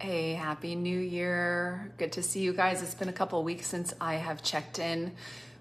Hey, happy new year. Good to see you guys. It's been a couple weeks since I have checked in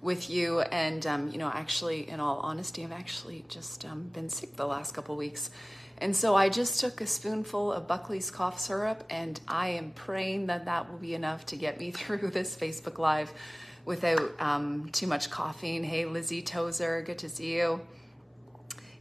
with you. And, um, you know, actually, in all honesty, I've actually just um, been sick the last couple weeks. And so I just took a spoonful of Buckley's cough syrup, and I am praying that that will be enough to get me through this Facebook Live without um, too much coughing. Hey, Lizzie Tozer, good to see you.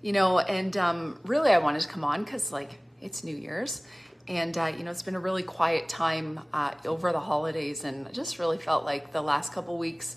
You know, and um, really, I wanted to come on because, like, it's New Year's and, uh, you know, it's been a really quiet time uh, over the holidays. And I just really felt like the last couple weeks,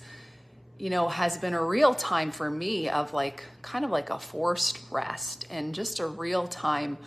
you know, has been a real time for me of like kind of like a forced rest and just a real time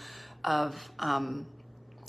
of, um,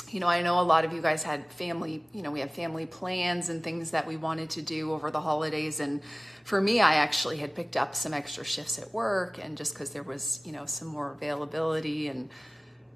you know, I know a lot of you guys had family, you know, we have family plans and things that we wanted to do over the holidays. And for me, I actually had picked up some extra shifts at work and just because there was, you know, some more availability and,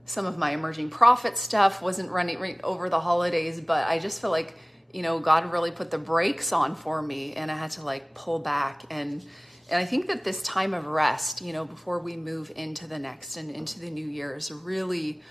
some of my emerging prophet stuff wasn't running right over the holidays, but I just feel like, you know, God really put the brakes on for me and I had to like pull back. And and I think that this time of rest, you know, before we move into the next and into the new year is really,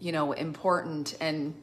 you know, important. And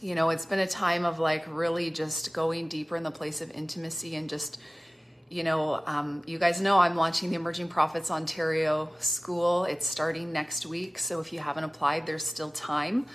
you know, it's been a time of like really just going deeper in the place of intimacy and just you know, um, you guys know I'm launching the Emerging Prophets Ontario School. It's starting next week. So if you haven't applied, there's still time.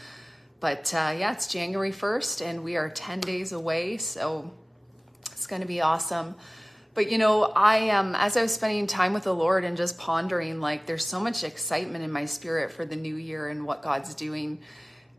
But uh, yeah, it's January 1st and we are 10 days away. So it's going to be awesome. But you know, I am, um, as I was spending time with the Lord and just pondering, like, there's so much excitement in my spirit for the new year and what God's doing.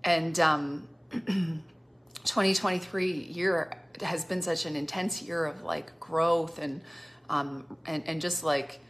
And um, 2023 year has been such an intense year of like growth and um, and and just like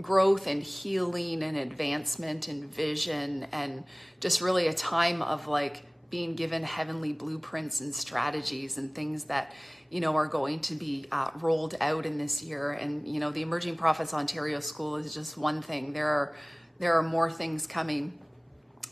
growth and healing and advancement and vision and just really a time of like being given heavenly blueprints and strategies and things that you know are going to be uh, rolled out in this year and you know the emerging prophets ontario school is just one thing there are there are more things coming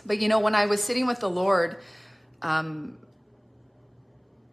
but you know when i was sitting with the lord um,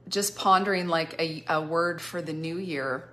just pondering like a, a word for the new year.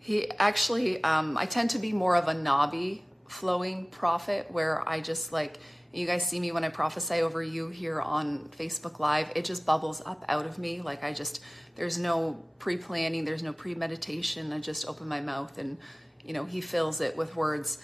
He actually, um, I tend to be more of a Nabi flowing prophet where I just like, you guys see me when I prophesy over you here on Facebook Live, it just bubbles up out of me. Like I just, there's no pre planning, there's no premeditation. I just open my mouth and, you know, He fills it with words.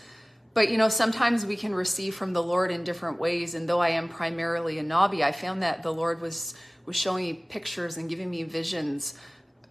But, you know, sometimes we can receive from the Lord in different ways. And though I am primarily a Nabi, I found that the Lord was was showing me pictures and giving me visions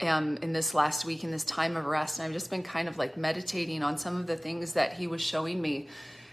um, in this last week in this time of rest. And I've just been kind of like meditating on some of the things that he was showing me.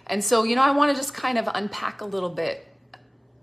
And so, you know, I want to just kind of unpack a little bit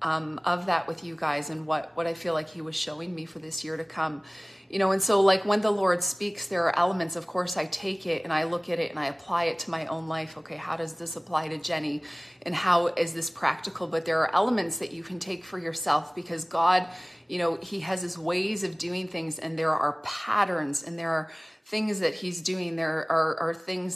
um, of that with you guys and what what I feel like he was showing me for this year to come you know and so like when the lord speaks there are elements of course i take it and i look at it and i apply it to my own life okay how does this apply to jenny and how is this practical but there are elements that you can take for yourself because god you know he has his ways of doing things and there are patterns and there are things that he's doing there are, are things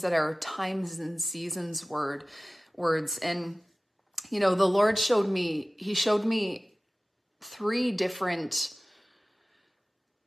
that are times and seasons word words and you know the lord showed me he showed me three different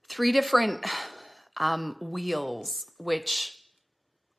three different um, wheels, which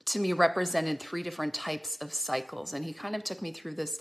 to me represented three different types of cycles. And he kind of took me through this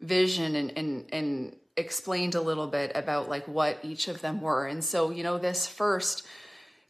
vision and, and, and explained a little bit about like what each of them were. And so, you know, this first,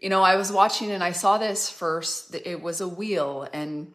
you know, I was watching and I saw this first, it was a wheel and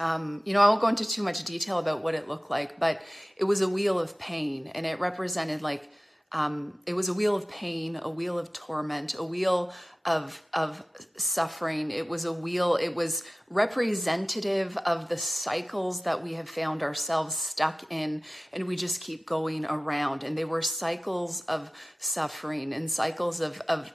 um, you know, I won't go into too much detail about what it looked like, but it was a wheel of pain and it represented like um, it was a wheel of pain, a wheel of torment, a wheel of of suffering. It was a wheel. It was representative of the cycles that we have found ourselves stuck in, and we just keep going around. And they were cycles of suffering and cycles of of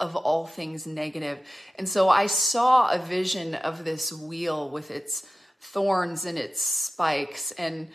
of all things negative. And so I saw a vision of this wheel with its thorns and its spikes, and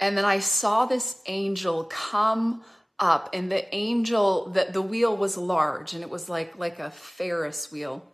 and then I saw this angel come up and the angel that the wheel was large and it was like like a ferris wheel.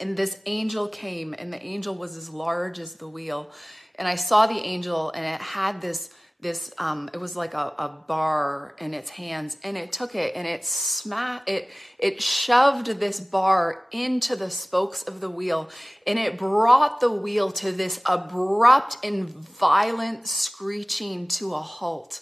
And this angel came and the angel was as large as the wheel. And i saw the angel and it had this this um it was like a, a bar in its hands and it took it and it smacked it it shoved this bar into the spokes of the wheel and it brought the wheel to this abrupt and violent screeching to a halt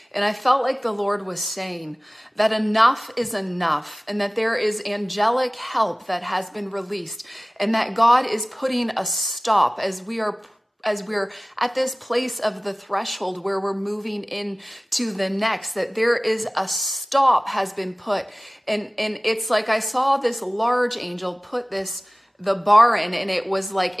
And I felt like the Lord was saying that enough is enough and that there is angelic help that has been released and that God is putting a stop as we are as we're at this place of the threshold where we're moving in to the next that there is a stop has been put. And and it's like i saw this large angel put this the bar in and it was like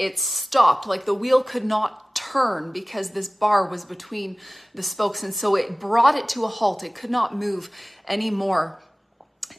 it stopped like the wheel could not turn because this bar was between the spokes and so it brought it to a halt. It could not move anymore.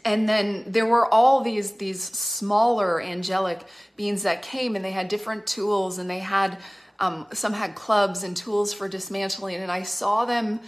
And then there were all these these smaller angelic beings that came and they had different tools and they had um, some had clubs and tools for dismantling and i saw them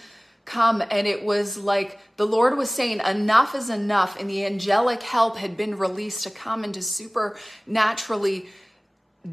come and it was like the lord was saying enough is enough and the angelic help had been released to come and to supernaturally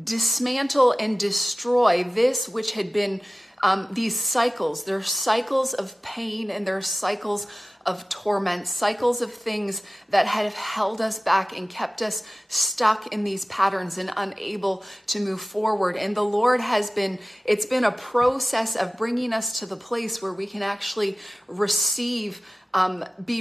dismantle and destroy this which had been um, these cycles there are cycles of pain and there are cycles of torment, cycles of things that have held us back and kept us stuck in these patterns and unable to move forward. And the Lord has been, it's been a process of bringing us to the place where we can actually receive. Um, be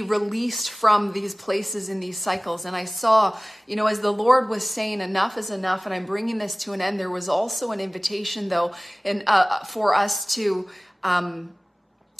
released from these places in these cycles. And I saw, you know, as the Lord was saying, enough is enough, and I'm bringing this to an end. There was also an invitation, though, and uh, for us to um,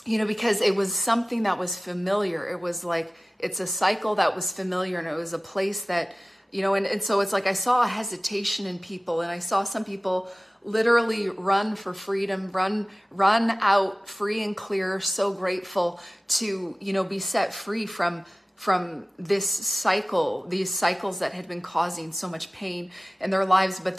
you know, because it was something that was familiar. It was like, it's a cycle that was familiar and it was a place that, you know, and, and so it's like I saw a hesitation in people and I saw some people literally run for freedom, run, run out free and clear, so grateful to, you know, be set free from from this cycle, these cycles that had been causing so much pain in their lives. But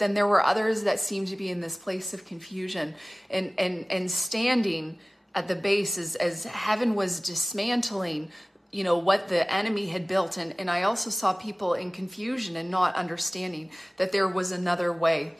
then there were others that seemed to be in this place of confusion and and and standing at the base as, as heaven was dismantling you know what the enemy had built and, and i also saw people in confusion and not understanding that there was another way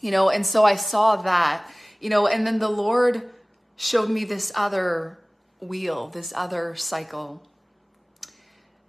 you know and so i saw that you know and then the lord showed me this other wheel this other cycle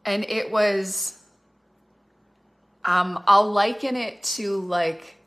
and it was um i'll liken it to like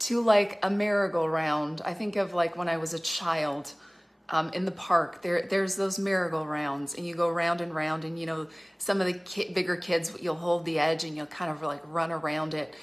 to like a merry-go-round. I think of like when I was a child um, in the park. There, there's those merry-go-rounds, and you go round and round. And you know, some of the ki- bigger kids, you'll hold the edge and you'll kind of like run around it.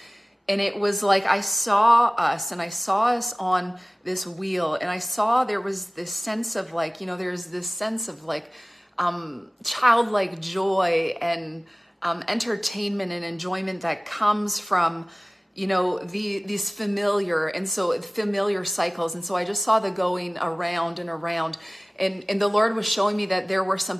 And it was like I saw us, and I saw us on this wheel, and I saw there was this sense of like, you know, there's this sense of like um, childlike joy and um, entertainment and enjoyment that comes from you know the these familiar and so familiar cycles. And so i just saw the going around and around. And and the lord was showing me that there were some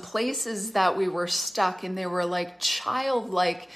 places that we were stuck and they were like childlike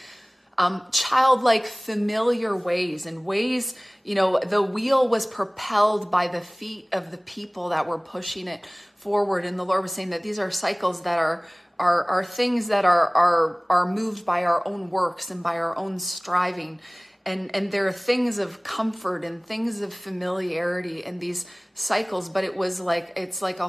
um, childlike familiar ways and ways you know the wheel was propelled by the feet of the people that were pushing it forward. And the lord was saying that these are cycles that are are, are things that are, are, are moved by our own works and by our own striving. And and there are things of comfort and things of familiarity and these cycles but it was like it's like a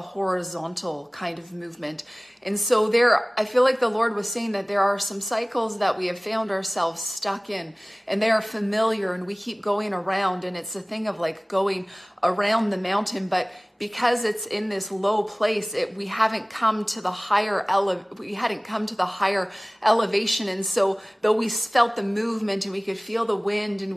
horizontal kind of movement. And so there i feel like the lord was saying that there are some cycles that we have found ourselves stuck in and they are familiar and we keep going around and it's a thing of like going around the mountain. But because it's in this low place it, we haven't come to the higher ele- we hadn't come to the higher elevation. And so though we felt the movement and we could feel the wind and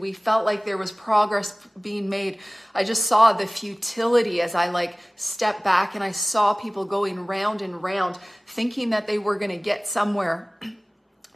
we felt like there was progress being made i just saw the futility as i like stepped back and i saw people going round and round thinking that they were going to get somewhere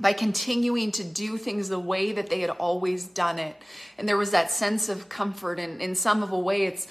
by continuing to do things the way that they had always done it. And there was that sense of comfort. And in some of a way, it's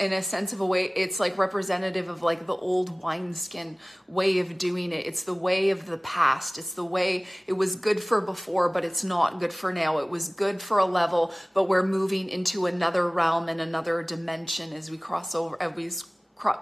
in a sense of a way it's like representative of like the old wineskin way of doing it it's the way of the past it's the way it was good for before but it's not good for now it was good for a level but we're moving into another realm and another dimension as we cross over as we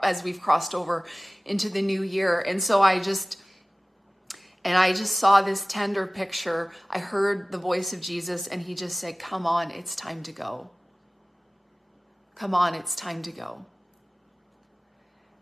as we've crossed over into the new year and so i just and I just saw this tender picture. I heard the voice of Jesus, and he just said, Come on, it's time to go. Come on, it's time to go.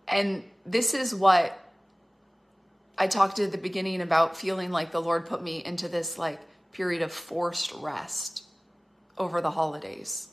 And this is what I talked at the beginning about feeling like the Lord put me into this like period of forced rest over the holidays.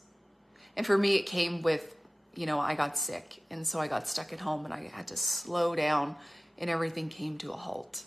And for me, it came with you know, I got sick. And so I got stuck at home and I had to slow down and everything came to a halt.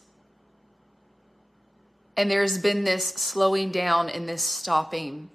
And there's been this slowing down and this stopping.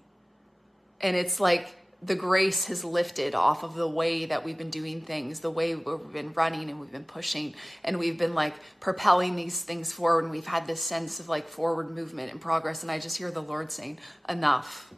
And it's like the grace has lifted off of the way that we've been doing things, the way we've been running and we've been pushing and we've been like propelling these things forward and we've had this sense of like forward movement and progress. And I just hear the Lord saying, Enough.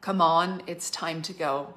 Come on, it's time to go.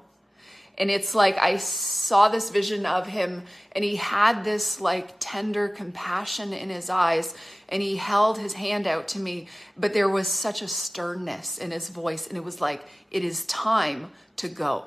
And it's like I saw this vision of him and he had this like tender compassion in his eyes and he held his hand out to me, but there was such a sternness in his voice and it was like, it is time to go.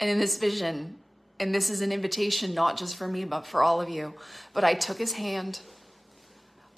And in this vision, and this is an invitation not just for me, but for all of you, but I took his hand.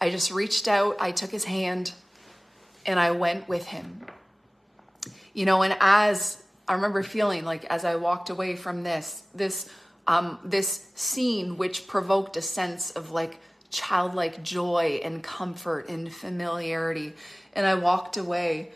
I just reached out, I took his hand, and I went with him. You know, and as I remember feeling like as I walked away from this, this um, this scene which provoked a sense of like childlike joy and comfort and familiarity. And I walked away,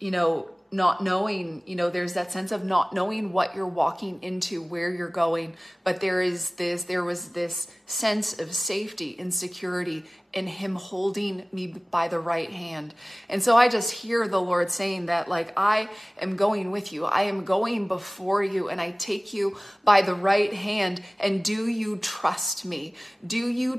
you know, not knowing, you know, there's that sense of not knowing what you're walking into, where you're going, but there is this, there was this sense of safety and security in him holding me by the right hand. And so I just hear the Lord saying that, like, I am going with you. I am going before you, and I take you by the right hand. And do you trust me? Do you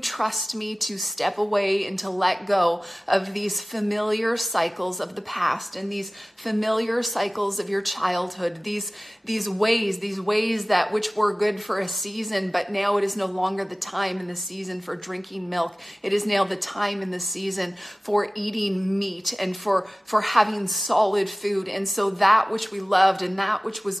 trust me to step away and to let go of these familiar cycles of the past and these familiar cycles of your childhood, these, these ways, these ways that which were good for a season, but now it is no longer the time in the season for drinking milk. It is now the time in the season for eating meat and for, for having solid food. And so that which we loved and that which was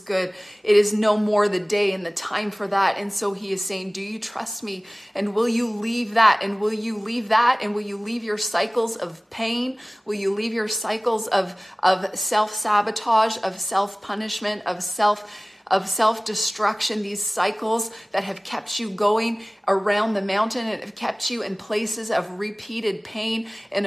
good, it is no more the day and the time for that. And so he is saying, Do you trust me? And will you leave that? And will you leave that? And will you leave your cycles of pain? Will you leave your cycles of, of self sabotage, of self punishment, of self of self destruction, these cycles that have kept you going around the mountain and have kept you in places of repeated pain and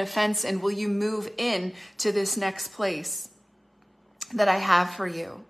offense? And will you move in to this next place that I have for you?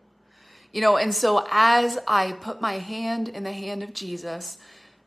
You know, and so as I put my hand in the hand of Jesus,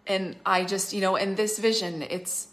and I just, you know, in this vision, it's,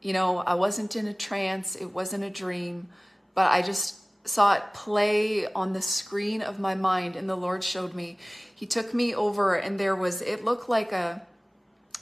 you know, I wasn't in a trance, it wasn't a dream, but I just saw it play on the screen of my mind and the Lord showed me. He took me over and there was it looked like a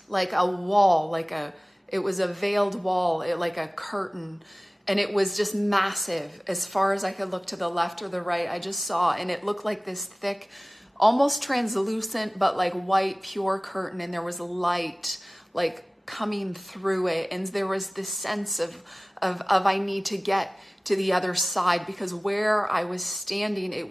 like a wall, like a it was a veiled wall, it, like a curtain and it was just massive as far as I could look to the left or the right. I just saw and it looked like this thick almost translucent but like white pure curtain and there was light like coming through it and there was this sense of of of I need to get to the other side because where I was standing, it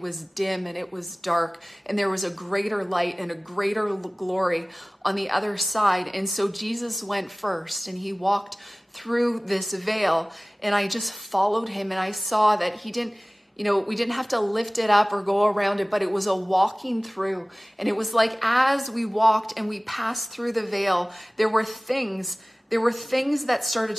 was dim and it was dark, and there was a greater light and a greater glory on the other side. And so Jesus went first and he walked through this veil, and I just followed him, and I saw that he didn't you know, we didn't have to lift it up or go around it, but it was a walking through. And it was like as we walked and we passed through the veil, there were things, there were things that started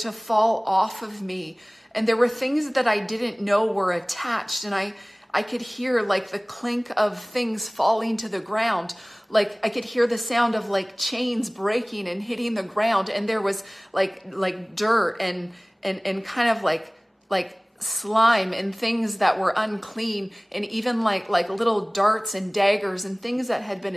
to fall off of me and there were things that I didn't know were attached and I I could hear like the clink of things falling to the ground. Like I could hear the sound of like chains breaking and hitting the ground and there was like like dirt and and and kind of like like slime and things that were unclean and even like like little darts and daggers and things that had been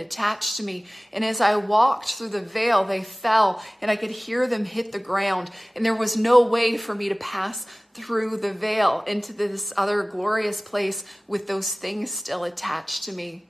attached to me. And as i walked through the veil they fell and i could hear them hit the ground. And there was no way for me to pass through the veil into this other glorious place with those things still attached to me.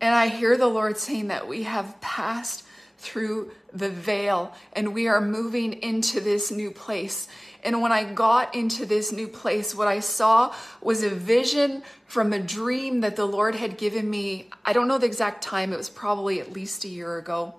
And i hear the lord saying that we have passed through the veil and we are moving into this new place and when I got into this new place, what I saw was a vision from a dream that the Lord had given me. I don't know the exact time, it was probably at least a year ago,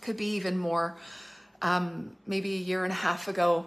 could be even more, um, maybe a year and a half ago.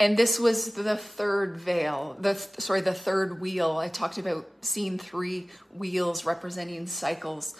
And this was the third veil, the sorry, the third wheel. I talked about seeing three wheels representing cycles.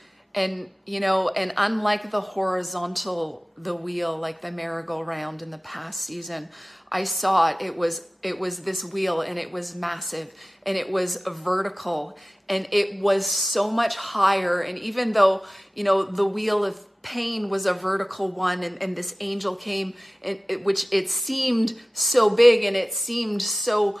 and you know and unlike the horizontal the wheel like the merry-go-round in the past season i saw it. It was it was this wheel and it was massive and it was vertical and it was so much higher. And even though you know the wheel of pain was a vertical one and, and this angel came and it, which it seemed so big and it seemed so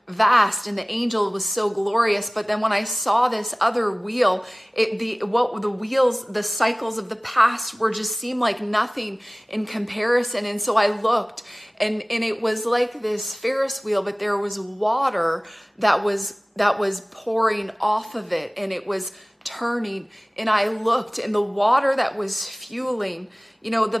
vast and the angel was so glorious. But then when i saw this other wheel it the what the wheels the cycles of the past were just seemed like nothing in comparison. And so i looked and and it was like this ferris wheel but there was water that was that was pouring off of it and it was turning. And i looked and the water that was fueling you know the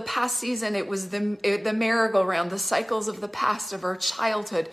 past season it was the the merry-go-round the cycles of the past of our childhood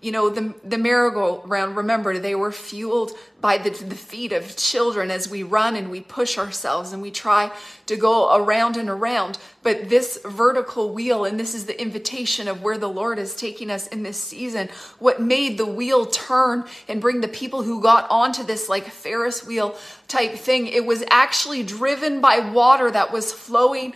you know, the, the merry-go-round, remember, they were fueled by the, the feet of children as we run and we push ourselves and we try to go around and around. But this vertical wheel, and this is the invitation of where the Lord is taking us in this season, what made the wheel turn and bring the people who got onto this like Ferris wheel type thing, it was actually driven by water that was flowing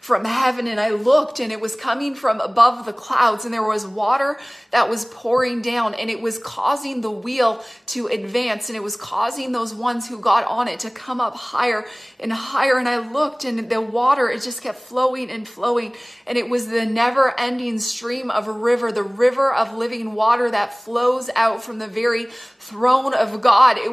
from heaven. And I looked and it was coming from above the clouds, and there was water that was pouring down, and it was causing the wheel to advance, and it was causing those ones who got on it to come up higher and higher. And I looked, and the water, it just kept flowing and flowing. And it was the never ending stream of a river, the river of living water that flows out from the very throne of God. It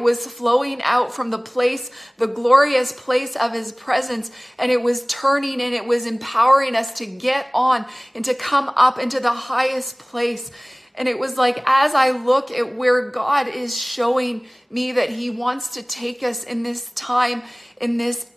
was flowing out from the place, the glorious place of his presence. And it was turning and it was empowering us to get on and to come up into the highest place. And it was like, as I look at where God is showing me that He wants to take us in this time, in this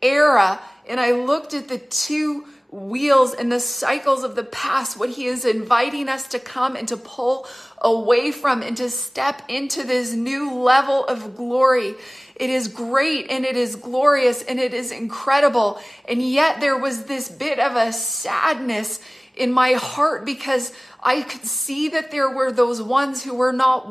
era, and I looked at the two wheels and the cycles of the past, what He is inviting us to come and to pull away from and to step into this new level of glory. It is great and it is glorious and it is incredible. And yet there was this bit of a sadness in my heart because I could see that there were those ones who were not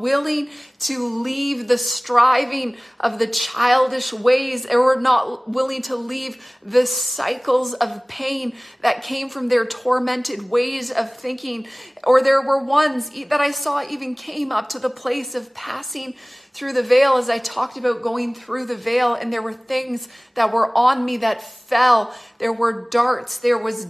willing to leave the striving of the childish ways and were not willing to leave the cycles of pain that came from their tormented ways of thinking. Or there were ones that I saw even came up to the place of passing through the veil as I talked about going through the veil, and there were things that were on me that fell. There were darts, there was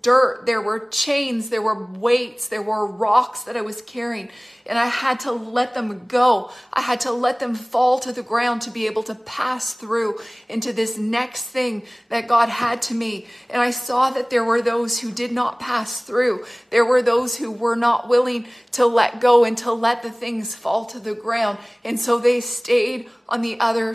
dirt, there were chains, there were weights, there were rocks that I was carrying and I had to let them go. I had to let them fall to the ground to be able to pass through into this next thing that God had to me. And I saw that there were those who did not pass through. There were those who were not willing to let go and to let the things fall to the ground. And so they stayed on the other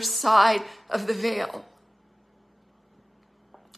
side of the veil.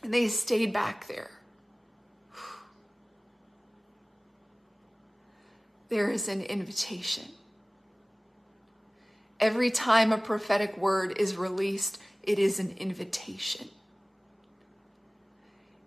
And they stayed back there. there is an invitation. Every time a prophetic word is released, it is an invitation.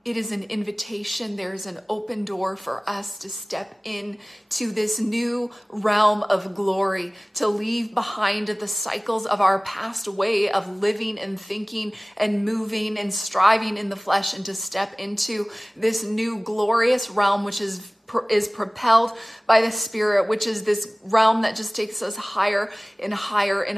It is an invitation. There is an open door for us to step in to this new realm of glory, to leave behind the cycles of our past way of living and thinking and moving and striving in the flesh, and to step into this new glorious realm, which is is propelled by the spirit which is this realm that just takes us higher and higher and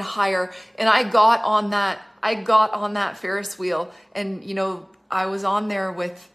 higher and i got on that i got on that ferris wheel and you know i was on there with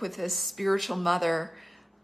with a spiritual mother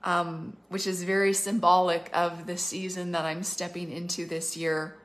um, which is very symbolic of the season that i'm stepping into this year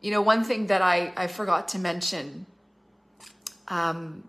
you know one thing that i i forgot to mention um,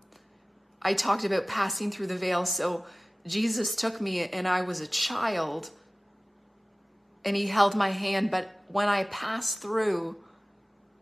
i talked about passing through the veil so Jesus took me and I was a child and he held my hand. But when I passed through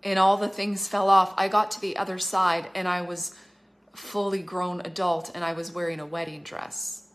and all the things fell off, I got to the other side and I was fully grown adult and I was wearing a wedding dress.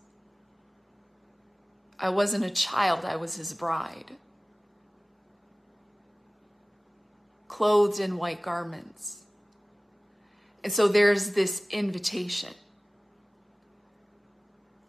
I wasn't a child, I was his bride. Clothed in white garments. And so there's this invitation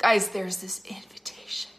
Guys, there's this invitation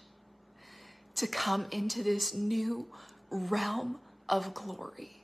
to come into this new realm of glory,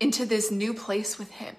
into this new place with Him.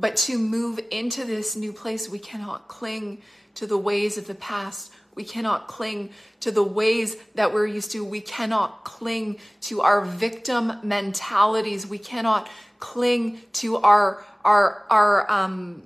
But to move into this new place, we cannot cling to the ways of the past. We cannot cling to the ways that we're used to. We cannot cling to our victim mentalities. We cannot cling to our our our um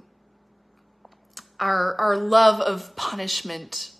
our our love of punishment,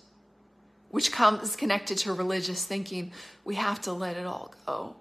which comes connected to religious thinking. We have to let it all go.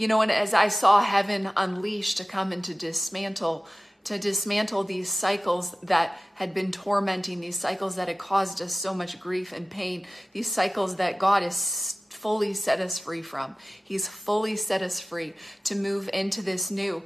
You know, and as I saw heaven unleashed to come and to dismantle, to dismantle these cycles that had been tormenting, these cycles that had caused us so much grief and pain, these cycles that God has fully set us free from. He's fully set us free to move into this new.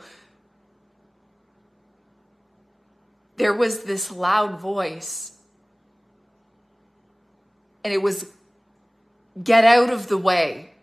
There was this loud voice, and it was, Get out of the way.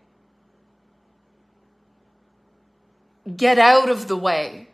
Get out of the way.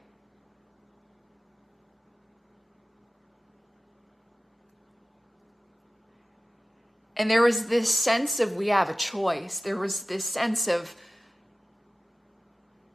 And there was this sense of we have a choice. There was this sense of,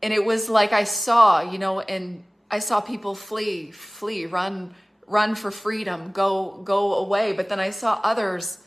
and it was like I saw, you know, and I saw people flee, flee, run, run for freedom, go, go away. But then I saw others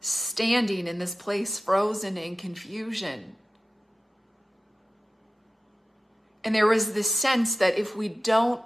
standing in this place, frozen in confusion. And there was this sense that if we don't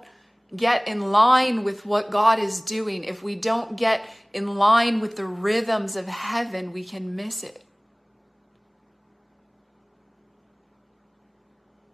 get in line with what God is doing, if we don't get in line with the rhythms of heaven, we can miss it.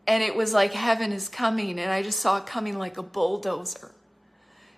And it was like heaven is coming, and I just saw it coming like a bulldozer.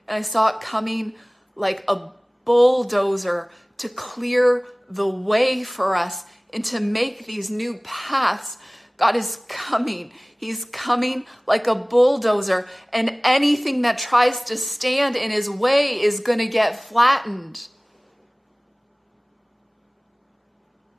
And I saw it coming like a bulldozer to clear the way for us and to make these new paths God is coming. He's coming like a bulldozer, and anything that tries to stand in his way is going to get flattened.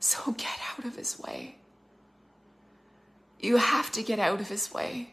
So get out of his way. You have to get out of his way.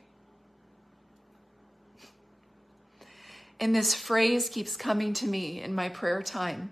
And this phrase keeps coming to me in my prayer time.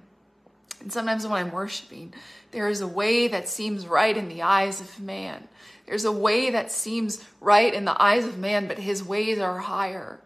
And sometimes when I'm worshiping, there is a way that seems right in the eyes of man. There's a way that seems right in the eyes of man, but his ways are higher.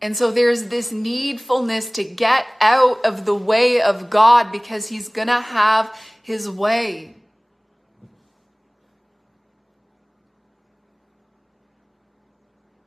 And so there's this needfulness to get out of the way of God because he's going to have his way.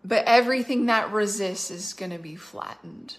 But everything that resists is going to be flattened.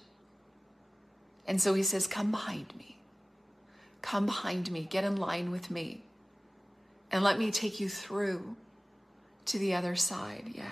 And so he says, Come behind me. Come behind me. Get in line with me and let me take you through to the other side. Yeah.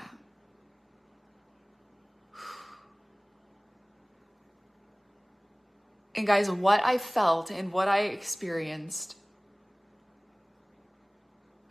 And guys, what I felt and what I experienced,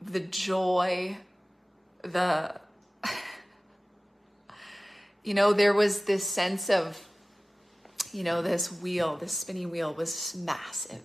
the joy, the, you know, there was this sense of, you know, this wheel, this spinning wheel was massive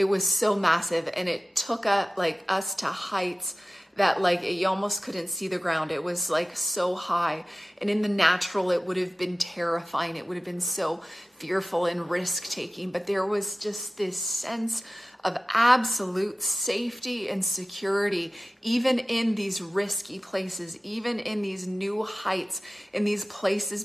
it was so massive and it took a, like us to heights that like you almost couldn't see the ground. It was like so high. And in the natural, it would have been terrifying. It would have been so fearful and risk taking. But there was just this sense of absolute safety and security, even in these risky places, even in these new heights, in these places,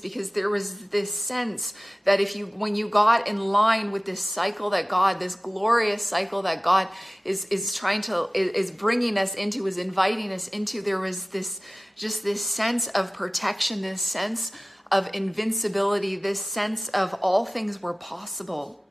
because there was this sense that if you, when you got in line with this cycle that God, this glorious cycle that God is, is trying to, is bringing us into, is inviting us into, there was this, just this sense of protection, this sense of invincibility, this sense of all things were possible.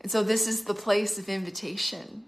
And so this is the place of invitation.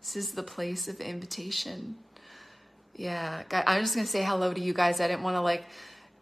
This is the place of invitation. Yeah, I'm just gonna say hello to you guys. I didn't want to like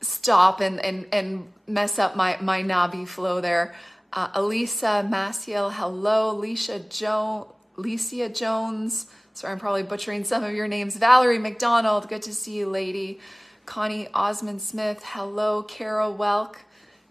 stop and and and mess up my my Nabi flow there. Uh, Elisa Maciel, hello. Alicia Joe, Alicia Jones. Sorry, I'm probably butchering some of your names. Valerie McDonald, good to see you, lady. Connie Osmond Smith, hello. Carol Welk,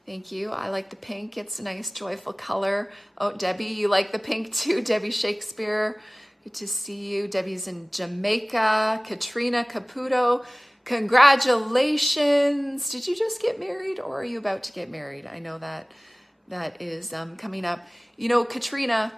Thank you. I like the pink. It's a nice, joyful color. Oh, Debbie, you like the pink too. Debbie Shakespeare. Good to see you. Debbie's in Jamaica. Katrina Caputo. Congratulations. Did you just get married or are you about to get married? I know that that is um, coming up. You know, Katrina,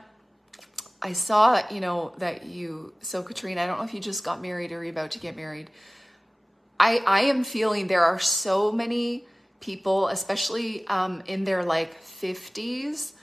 I saw, you know, that you, so Katrina, I don't know if you just got married or you're about to get married, I, I am feeling there are so many people, especially um, in their like 50s,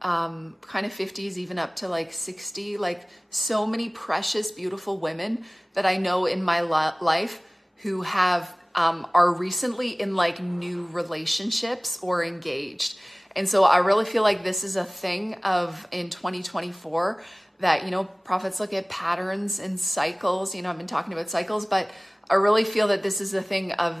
um, kind of 50s, even up to like 60, like so many precious, beautiful women that I know in my life who have um, are recently in like new relationships or engaged. And so I really feel like this is a thing of in 2024 that, you know, prophets look at patterns and cycles. You know, I've been talking about cycles, but I really feel that this is a thing of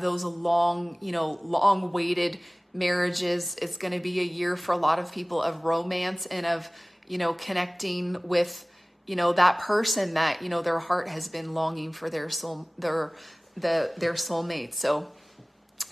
those long, you know, long waited marriages. It's going to be a year for a lot of people of romance and of, you know, connecting with, you know, that person that, you know, their heart has been longing for their soul, their, the, their soulmate. So,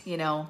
you know,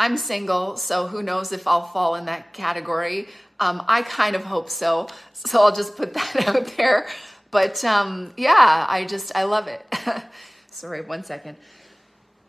I'm single, so who knows if I'll fall in that category. Um, I kind of hope so. So I'll just put that out there. But um, yeah, I just, I love it. Sorry, one second.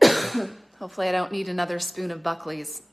Hopefully, I don't need another spoon of Buckley's,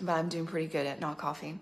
but I'm doing pretty good at not coughing.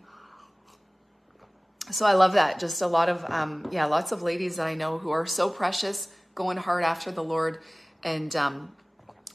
So I love that. Just a lot of, um, yeah, lots of ladies that I know who are so precious, going hard after the Lord, and um,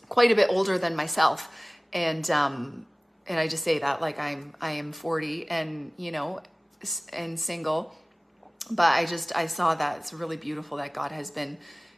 quite a bit older than myself. And um, and I just say that like I'm I am 40 and you know and single, but I just I saw that it's really beautiful that God has been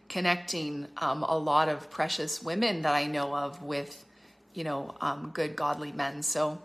connecting um, a lot of precious women that I know of with, you know, um, good godly men. So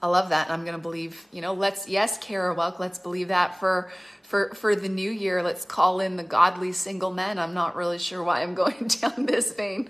I love that. I'm going to believe, you know, let's, yes, Kara Welk, let's believe that for, for, for the new year. Let's call in the godly single men. I'm not really sure why I'm going down this vein,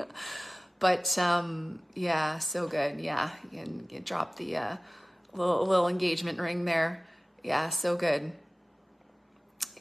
but um, yeah, so good. Yeah. And you drop the uh, little, little engagement ring there. Yeah, so good.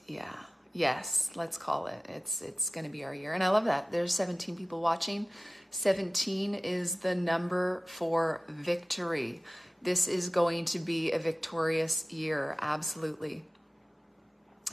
Yeah yes, let's call it. It's it's going to be our year. And I love that. There's 17 people watching. 17 is the number for victory. This is going to be a victorious year, absolutely.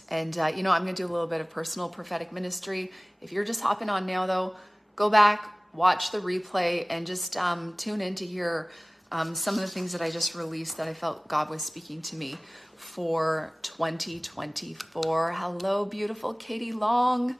And, uh, you know, I'm going to do a little bit of personal prophetic ministry. If you're just hopping on now, though, go back, watch the replay, and just um, tune in to hear um, some of the things that I just released that I felt God was speaking to me for 2024. Hello, beautiful Katie Long.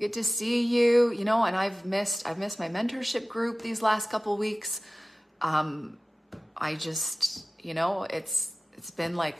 Good to see you. You know, and I've missed I've missed my mentorship group these last couple weeks. Um, I just, you know, it's it's been like,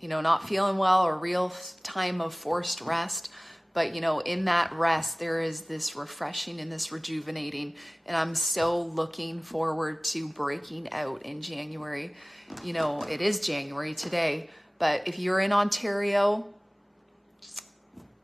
you know, not feeling well or real time of forced rest. But you know, in that rest, there is this refreshing and this rejuvenating. And I'm so looking forward to breaking out in January. You know, it is January today but if you're in Ontario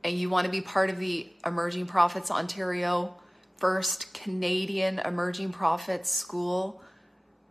and you want to be part of the Emerging Prophets Ontario first Canadian Emerging Prophets School,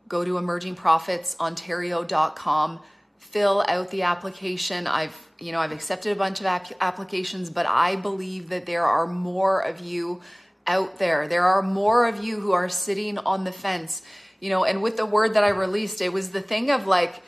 go to emergingprophetsontario.com, fill out the application. I've you know, I've accepted a bunch of ap- applications, but I believe that there are more of you out there. There are more of you who are sitting on the fence, you know, and with the word that I released, it was the thing of like,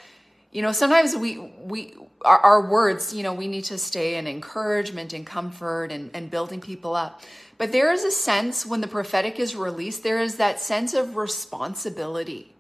you know sometimes we we our, our, words you know we need to stay in encouragement and comfort and, and building people up. But there is a sense when the prophetic is released there is that sense of responsibility.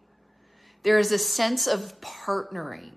There is a sense of partnering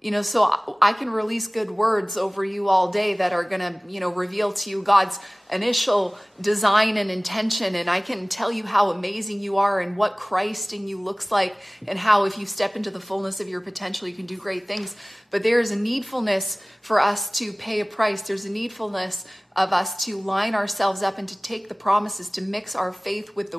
you know so i can release good words over you all day that are going to you know reveal to you god's initial design and intention and i can tell you how amazing you are and what christ in you looks like and how if you step into the fullness of your potential you can do great things. But there is a needfulness for us to pay a price. There's a needfulness of us to line ourselves up and to take the promises to mix our faith with the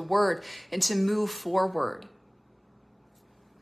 word and to move forward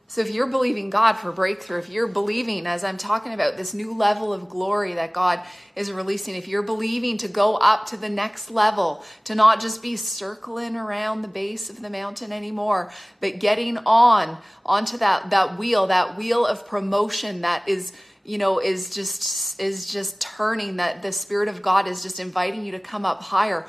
so if you're believing God for breakthrough, if you're believing, as I'm talking about, this new level of glory that God is releasing, if you're believing to go up to the next level, to not just be circling around the base of the mountain anymore, but getting on onto that, that wheel, that wheel of promotion that is you know is just is just turning that the spirit of god is just inviting you to come up higher.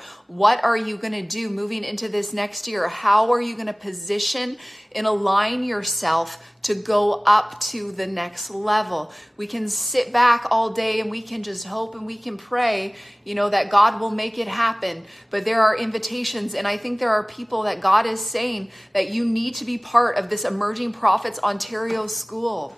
What are you going to do moving into this next year? How are you going to position and align yourself to go up to the next level? We can sit back all day and we can just hope and we can pray you know that god will make it happen. But there are invitations and i think there are people that god is saying that you need to be part of this emerging prophets ontario school.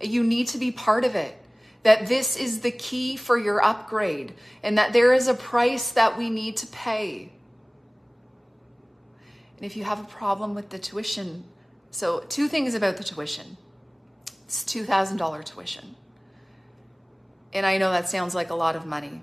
You need to be part of it. That this is the key for your upgrade and that there is a price that we need to pay. And if you have a problem with the tuition, so two things about the tuition it's $2,000 tuition. And I know that sounds like a lot of money.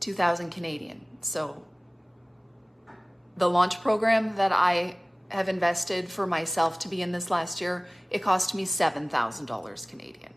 2000 Canadian. So the launch program that I have invested for myself to be in this last year, it cost me $7,000 Canadian.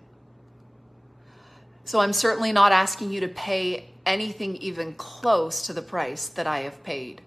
So I'm certainly not asking you to pay anything even close to the price that I have paid.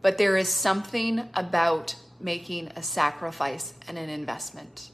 But there is something about making a sacrifice and an investment.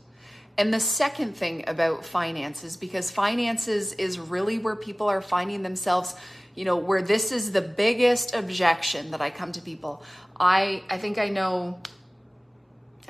And the second thing about finances, because finances is really where people are finding themselves, you know, where this is the biggest objection that I come to people. I I think I know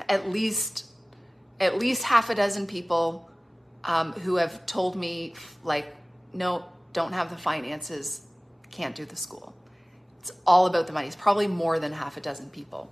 at least at least half a dozen people um, who have told me like, no, don't have the finances, can't do the school. It's all about the money. It's probably more than half a dozen people.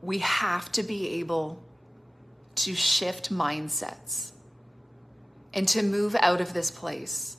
We have to be able to shift mindsets and to move out of this place.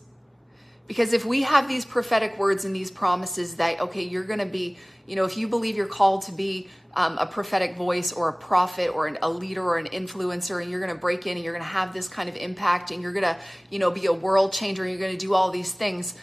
Because if we have these prophetic words and these promises that, okay, you're going to be, you know, if you believe you're called to be um, a prophetic voice or a prophet or an, a leader or an influencer and you're going to break in and you're going to have this kind of impact and you're going to you know be a world changer and you're going to do all these things.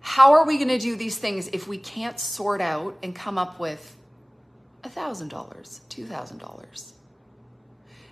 How are we going to do these things if we can't sort out and come up with $1000 $2000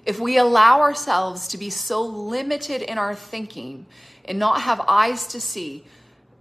if we allow ourselves to be so limited in our thinking and not have eyes to see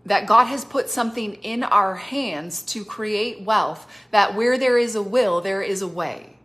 that God has put something in our hands to create wealth, that where there is a will, there is a way.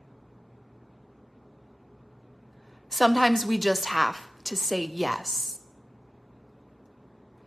Sometimes we just have to say yes.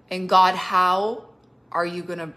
And God, how are you going to?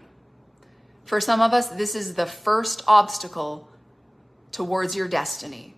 For some of us, this is the first obstacle towards your destiny.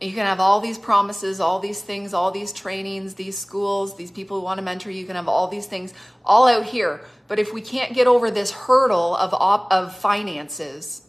You can have all these promises, all these things, all these trainings, these schools, these people who want to mentor you. You can have all these things all out here. But if we can't get over this hurdle of, op- of finances,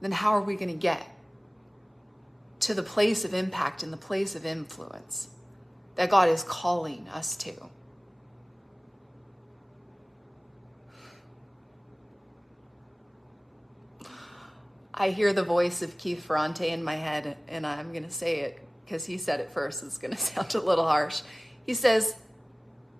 then how are we going to get to the place of impact and the place of influence that God is calling us to? I hear the voice of Keith Ferrante in my head, and I'm going to say it because he said it first. It's going to sound a little harsh. He says,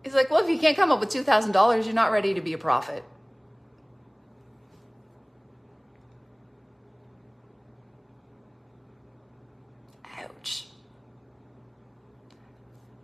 He's like, well, if you can't come up with $2,000, you're not ready to be a prophet. Ouch.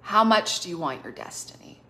How much do you want your destiny?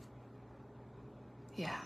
Yeah.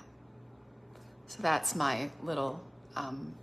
So that's my little um,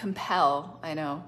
compel. I know.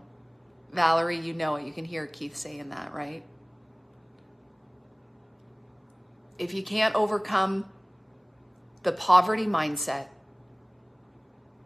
Valerie, you know it. You can hear Keith saying that, right? If you can't overcome the poverty mindset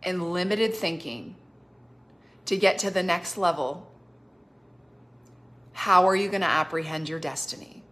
and limited thinking to get to the next level, how are you going to apprehend your destiny?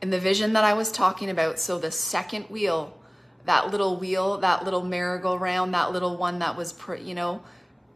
In the vision that I was talking about, so the second wheel, that little wheel, that little merry-go-round, that little one that was, you know,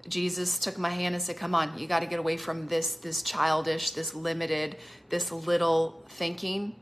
Jesus took my hand and said, "Come on, you got to get away from this this childish, this limited, this little thinking."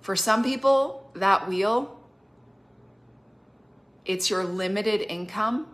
For some people, that wheel it's your limited income.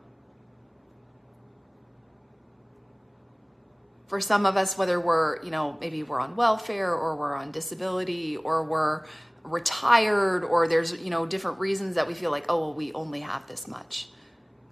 For some of us whether we're, you know, maybe we're on welfare or we're on disability or we're retired or there's, you know, different reasons that we feel like, "Oh, well, we only have this much."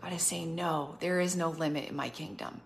God is saying, no, there is no limit in my kingdom.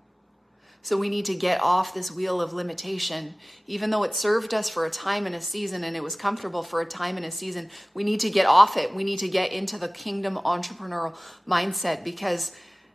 So we need to get off this wheel of limitation. Even though it served us for a time and a season and it was comfortable for a time and a season, we need to get off it. We need to get into the kingdom entrepreneurial mindset because,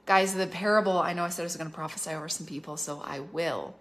guys, the parable, I know I said I was going to prophesy over some people, so I will.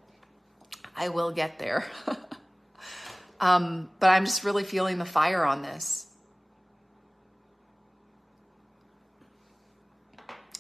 I will get there. um, but I'm just really feeling the fire on this.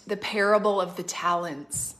The parable of the talents.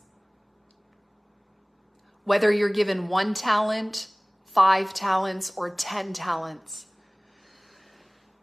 Whether you're given one talent, five talents, or 10 talents.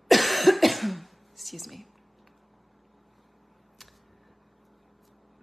Excuse me.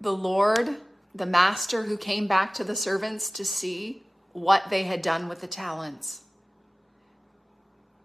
the Lord, the master who came back to the servants to see what they had done with the talents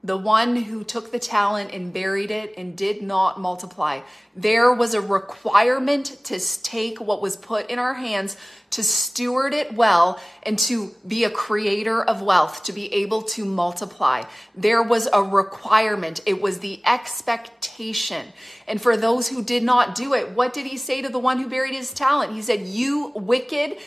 the one who took the talent and buried it and did not multiply. There was a requirement to take what was put in our hands, to steward it well, and to be a creator of wealth, to be able to multiply. There was a requirement. It was the expectation. And for those who did not do it, what did he say to the one who buried his talent? He said, You wicked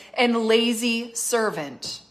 and lazy servant.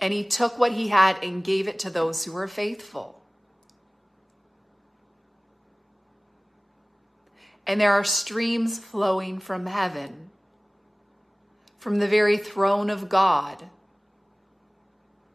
And he took what he had and gave it to those who were faithful. And there are streams flowing from heaven, from the very throne of God.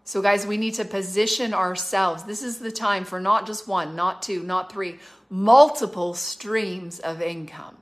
So, guys, we need to position ourselves. This is the time for not just one, not two, not three, multiple streams of income.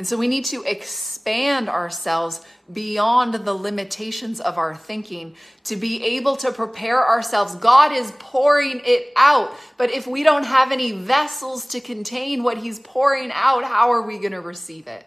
And so we need to expand ourselves beyond the limitations of our thinking to be able to prepare ourselves. God is pouring it out. But if we don't have any vessels to contain what He's pouring out, how are we going to receive it?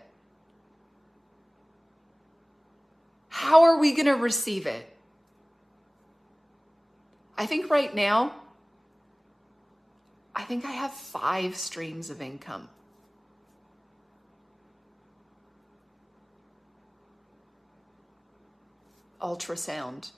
How are we going to receive it? I think right now, I think I have five streams of income. Ultrasound,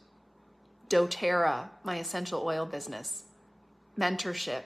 doTERRA, my essential oil business, mentorship,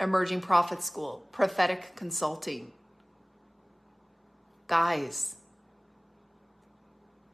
emerging prophet school, prophetic consulting. Guys,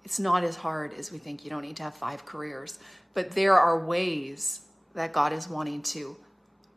it's not as hard as we think. You don't need to have five careers, but there are ways that God is wanting to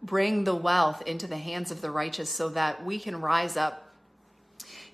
bring the wealth into the hands of the righteous so that we can rise up.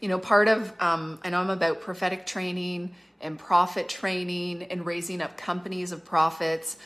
You know, part of, um, I know I'm about prophetic training and prophet training and raising up companies of prophets.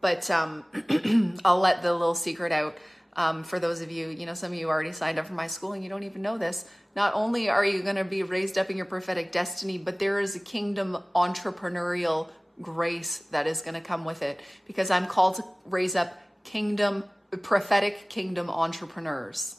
But um, I'll let the little secret out um, for those of you, you know, some of you already signed up for my school and you don't even know this. Not only are you going to be raised up in your prophetic destiny, but there is a kingdom entrepreneurial grace that is going to come with it because I'm called to raise up kingdom, prophetic kingdom entrepreneurs.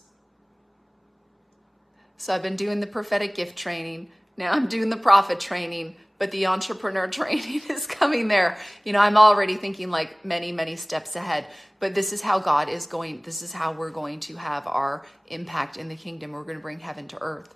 So I've been doing the prophetic gift training. Now I'm doing the prophet training but the entrepreneur training is coming there. You know, I'm already thinking like many, many steps ahead. But this is how God is going, this is how we're going to have our impact in the kingdom. We're going to bring heaven to earth.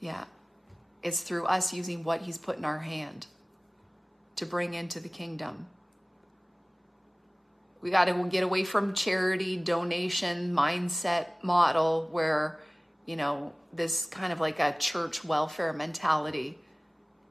Yeah. It's through us using what He's put in our hand to bring into the kingdom. We got to get away from charity, donation, mindset model where, you know, this kind of like a church welfare mentality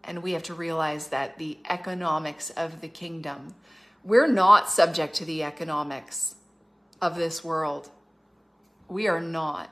and we have to realize that the economics of the kingdom, we're not subject to the economics of this world. We are not.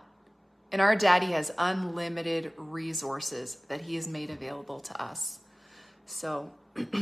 And our daddy has unlimited resources that he has made available to us. So,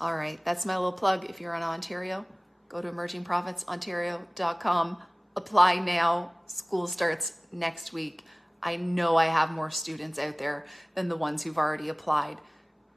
all right, that's my little plug. If you're in Ontario, go to emergingprophetsontario.com. Apply now. School starts next week. I know I have more students out there than the ones who've already applied.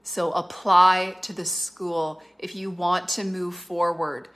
So apply to the school if you want to move forward.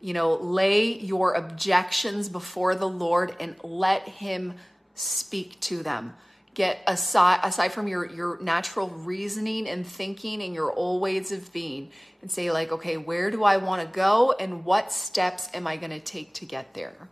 You know, lay your objections before the Lord and let Him speak to them. Get aside, aside from your, your natural reasoning and thinking and your old ways of being, and say, like, okay, where do I want to go and what steps am I going to take to get there?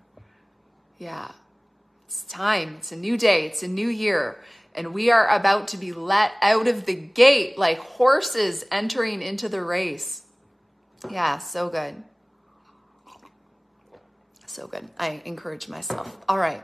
Yeah. It's time. It's a new day. It's a new year. And we are about to be let out of the gate like horses entering into the race. Yeah, so good. So good. I encourage myself. All right.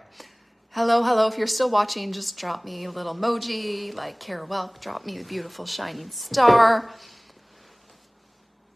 Hello, hello. If you're still watching, just drop me a little emoji like Kara Welk. Drop me the beautiful shining star.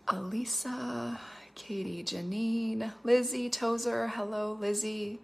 Elisa, Katie, Janine, Lizzie Tozer. Hello, Lizzie.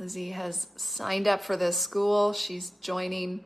Lizzie has signed up for this school. She's joining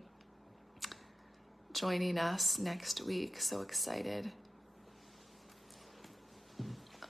joining us next week. So excited.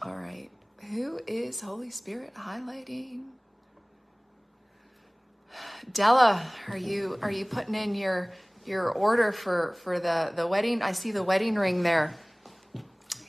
All right. Who is Holy Spirit highlighting? Della, are you are you putting in your your order for for the the wedding? I see the wedding ring there.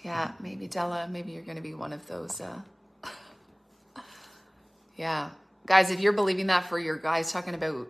Yeah, maybe Della, maybe you're going to be one of those uh Yeah, Guys, if you're believing that for your guys talking about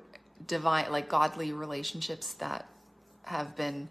divine, like godly relationships that have been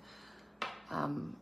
um,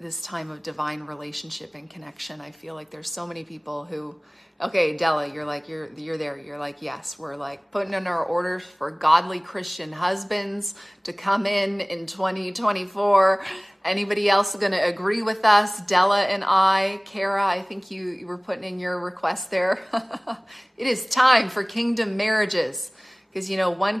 this time of divine relationship and connection. I feel like there's so many people who, okay, Della, you're like you're you're there. You're like yes, we're like putting in our orders for godly Christian husbands to come in in 2024. Anybody else going to agree with us? Della and I, Kara, I think you, you were putting in your request there. it is time for kingdom marriages because you know one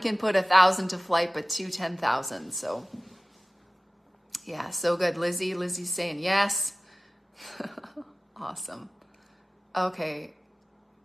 can put a thousand to flight, but two ten thousand. So yeah, so good. Lizzie, Lizzie's saying yes. awesome. Okay.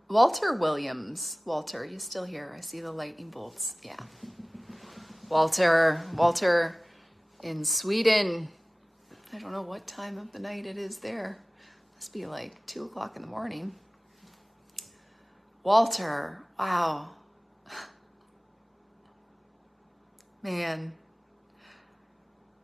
Walter Williams. Walter, you still here? I see the lightning bolts. Yeah. Walter, Walter in Sweden. I don't know what time of the night it is there. Must be like two o'clock in the morning. Walter, wow. Man,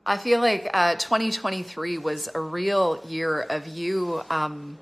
I feel like uh, 2023 was a real year of you. Um,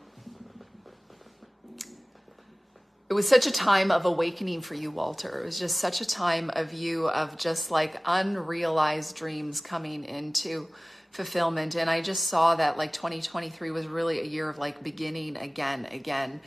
it was such a time of awakening for you, Walter. It was just such a time of you of just like unrealized dreams coming into fulfillment. And I just saw that like 2023 was really a year of like beginning again, again.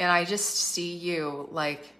And I just see you like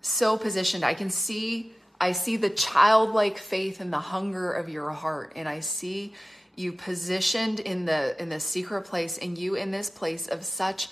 so positioned. I can see I see the childlike faith and the hunger of your heart and I see you positioned in the in the secret place and you in this place of such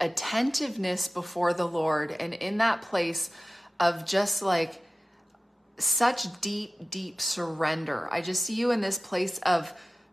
attentiveness before the Lord and in that place of just like such deep deep surrender. I just see you in this place of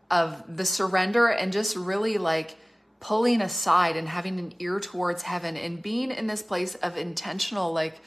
of the surrender and just really like pulling aside and having an ear towards heaven and being in this place of intentional like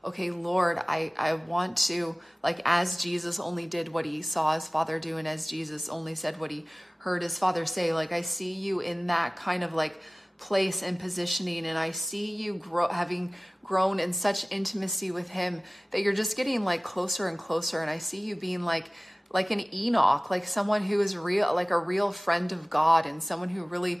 okay, Lord, I, I want to, like, as Jesus only did what he saw his father do, and as Jesus only said what he heard his father say, like, I see you in that kind of like place and positioning, and I see you grow, having grown in such intimacy with him that you're just getting like closer and closer. And I see you being like, like an Enoch, like someone who is real, like a real friend of God and someone who really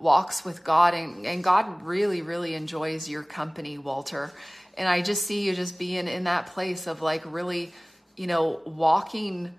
walks with God. And, and God really, really enjoys your company, Walter. And I just see you just being in that place of like really, you know, walking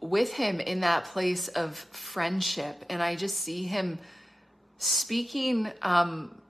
with him in that place of friendship. And I just see him speaking. Um,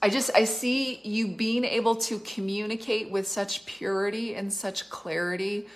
I just, I see you being able to communicate with such purity and such clarity,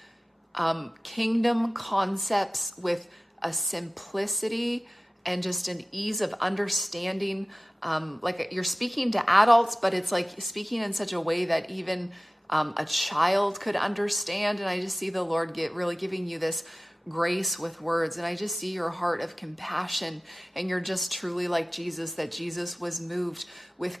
um, kingdom concepts with a simplicity and just an ease of understanding um, like you're speaking to adults, but it's like speaking in such a way that even um, a child could understand. And I just see the Lord get really giving you this grace with words. And I just see your heart of compassion. And you're just truly like Jesus, that Jesus was moved with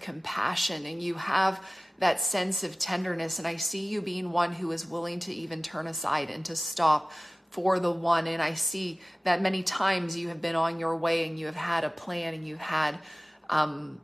compassion. And you have that sense of tenderness. And I see you being one who is willing to even turn aside and to stop for the one. And I see that many times you have been on your way and you have had a plan and you've had um,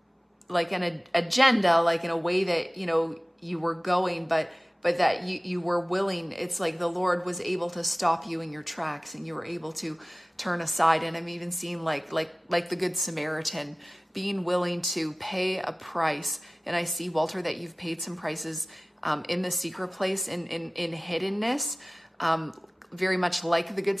like an agenda, like in a way that, you know, you were going, but but that you, you were willing. It's like the lord was able to stop you in your tracks and you were able to turn aside. And i'm even seeing like like like the good samaritan being willing to pay a price. And i see walter that you've paid some prices um, in the secret place in in, in hiddenness um, very much like the good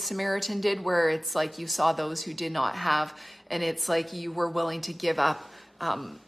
samaritan did where it's like you saw those who did not have and it's like you were willing to give up um,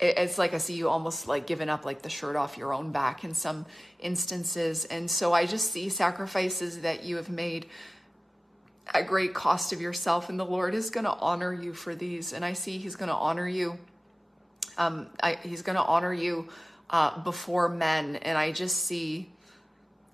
it's like I see you almost like giving up like the shirt off your own back in some instances. And so I just see sacrifices that you have made at great cost of yourself, and the Lord is going to honor you for these. And I see He's going to honor you. Um, I, he's going to honor you uh, before men, and I just see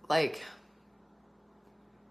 like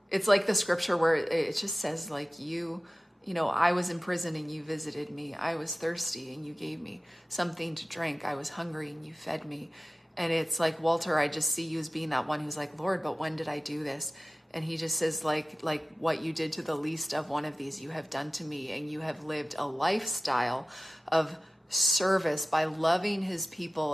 it's like the scripture where it just says like you you know, I was in prison and you visited me. I was thirsty and you gave me something to drink. I was hungry and you fed me. And it's like, Walter, I just see you as being that one who's like, Lord, but when did I do this? And he just says, like, like what you did to the least of one of these, you have done to me. And you have lived a lifestyle of service by loving his people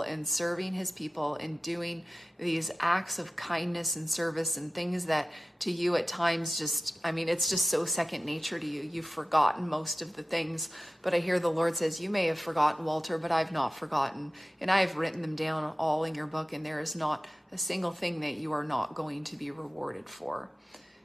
and serving his people and doing these acts of kindness and service and things that to you at times just i mean it's just so second nature to you. You've forgotten most of the things. But i hear the lord says you may have forgotten walter but i've not forgotten. And i have written them down all in your book and there is not a single thing that you are not going to be rewarded for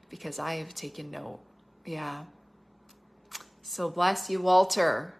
because i have taken note. Yeah. So bless you walter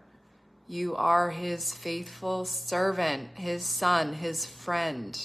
you are his faithful servant, his son, his friend.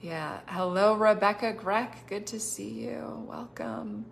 Yeah. Hello, Rebecca Greck. Good to see you. Welcome.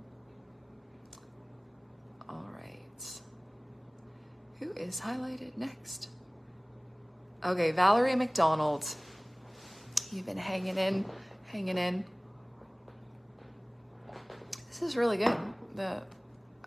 All right. Who is highlighted next? Okay, Valerie McDonald. You've been hanging in, hanging in. This is really good. The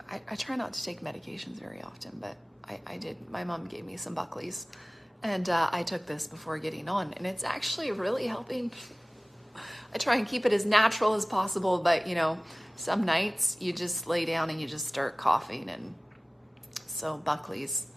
I, I try not to take medications very often, but I, I did. My mom gave me some Buckley's, and uh, I took this before getting on, and it's actually really helping. I try and keep it as natural as possible, but you know, some nights you just lay down and you just start coughing, and so Buckley's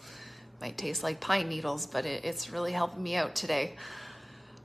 might taste like pine needles, but it, it's really helping me out today.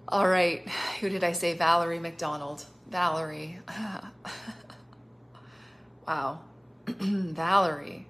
All right, who did I say? Valerie McDonald. Valerie. wow. Valerie.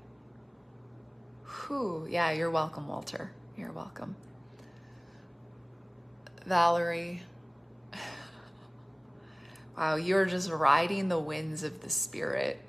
Whew. Yeah, you're welcome, Walter. You're welcome. Valerie. Wow, you're just riding the winds of the spirit.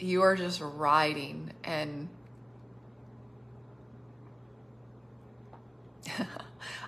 You are just riding and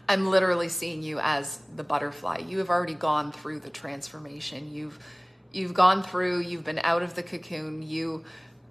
I'm literally seeing you as the butterfly. You have already gone through the transformation. You've you've gone through, you've been out of the cocoon. You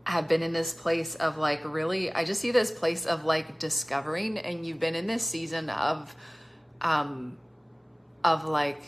have been in this place of like really I just see this place of like discovering and you've been in this season of um of like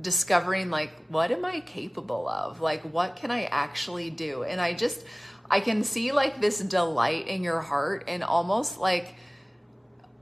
discovering like what am I capable of? Like what can I actually do? And I just I can see like this delight in your heart and almost like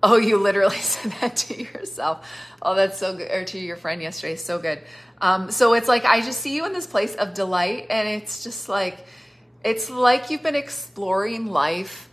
oh you literally said that to yourself. Oh that's so good or to your friend yesterday. So good. Um so it's like I just see you in this place of delight and it's just like it's like you've been exploring life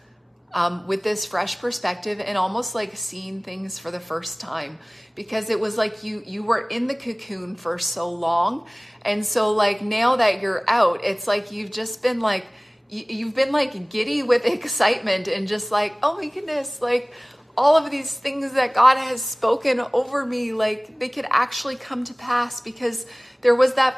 um, with this fresh perspective and almost like seeing things for the first time because it was like you you were in the cocoon for so long. And so like now that you're out it's like you've just been like you, you've been like giddy with excitement and just like oh my goodness like all of these things that God has spoken over me like they could actually come to pass because there was that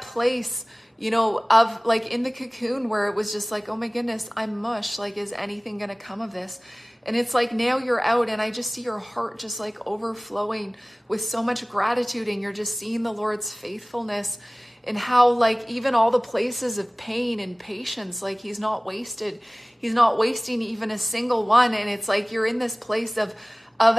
place you know, of like in the cocoon where it was just like, oh my goodness, I'm mush. Like, is anything going to come of this? And it's like now you're out, and I just see your heart just like overflowing with so much gratitude, and you're just seeing the Lord's faithfulness and how, like, even all the places of pain and patience, like, He's not wasted. He's not wasting even a single one. And it's like you're in this place of, of,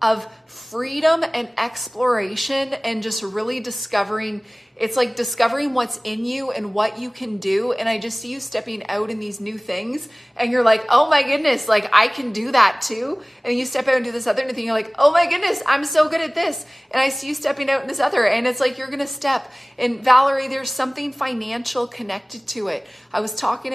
of freedom and exploration and just really discovering it's like discovering what's in you and what you can do. And I just see you stepping out in these new things and you're like, oh my goodness, like I can do that too. And you step out and do this other thing. You're like, oh my goodness, I'm so good at this. And I see you stepping out in this other. And it's like you're going to step. And Valerie, there's something financial connected to it. I was talking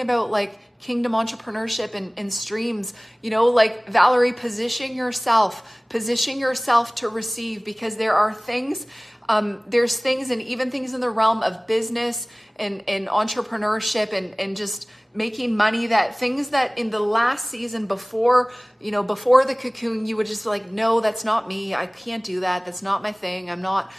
about like, kingdom entrepreneurship and, and streams you know like valerie position yourself position yourself to receive because there are things um, there's things and even things in the realm of business and, and entrepreneurship and, and just making money that things that in the last season before you know before the cocoon you would just like no that's not me. I can't do that. That's not my thing. I'm not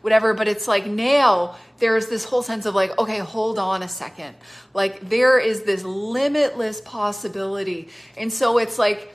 whatever. But it's like now there's this whole sense of like okay hold on a second. Like there is this limitless possibility. And so it's like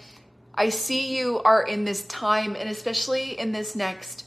i see you are in this time and especially in this next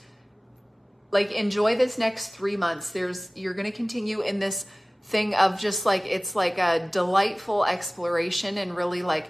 like enjoy this next three months there's you're going to continue in this thing of just like it's like a delightful exploration and really like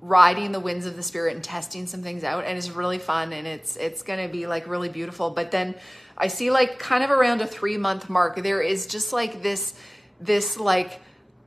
riding the winds of the spirit and testing some things out and it's really fun and it's it's going to be like really beautiful but then i see like kind of around a 3 month mark there is just like this this like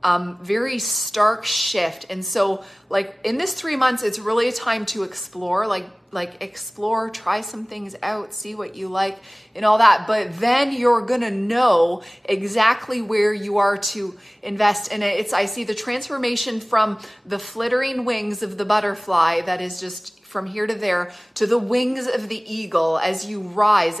um, very stark shift. And so, like in this three months, it's really a time to explore, like like explore, try some things out, see what you like, and all that. But then you're gonna know exactly where you are to invest. And it's I see the transformation from the flittering wings of the butterfly that is just from here to there to the wings of the eagle as you rise.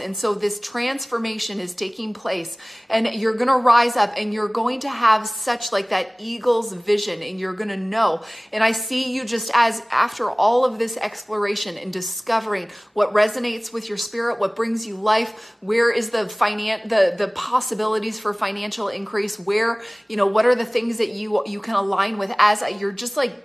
And so this transformation is taking place and you're going to rise up and you're going to have such like that eagle's vision and you're going to know. And I see you just as after all of this exploration and discovering what resonates with your spirit, what brings you life, where is the finan- the the possibilities for financial increase, where, you know, what are the things that you you can align with as you're just like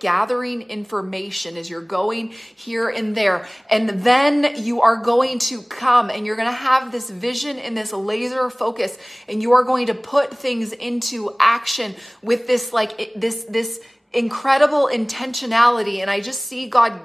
gathering information as you're going here here and there. And then you are going to come and you're going to have this vision and this laser focus and you are going to put things into action with this like this this incredible intentionality and I just see God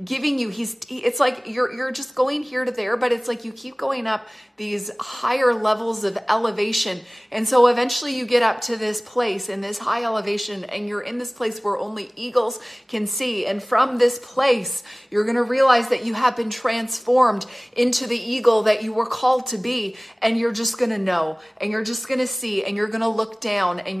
giving you he's it's like you're you're just going here to there but it's like you keep going up these higher levels of elevation. And so eventually you get up to this place in this high elevation and you're in this place where only eagles can see. And from this place you're going to realize that you have been transformed into the eagle that you were called to be. And you're just going to know and you're just going to see and you're going to look down and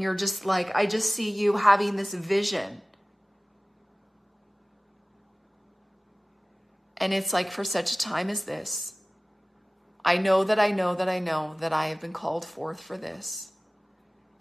you're just like I just see you having this vision And it's like, for such a time as this, I know that I know that I know that I have been called forth for this.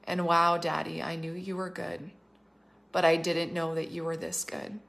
And wow, Daddy, I knew you were good, but I didn't know that you were this good.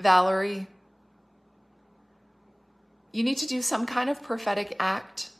Valerie, you need to do some kind of prophetic act.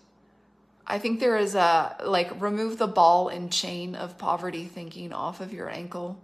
I think there is a like remove the ball and chain of poverty thinking off of your ankle.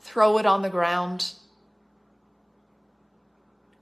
Throw it on the ground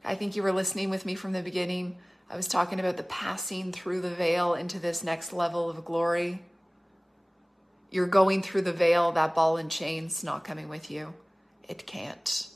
I think you were listening with me from the beginning. I was talking about the passing through the veil into this next level of glory. You're going through the veil, that ball and chain's not coming with you. It can't.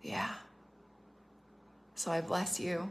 Yeah. So I bless you.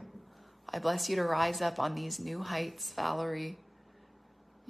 I bless you to rise up on these new heights, Valerie.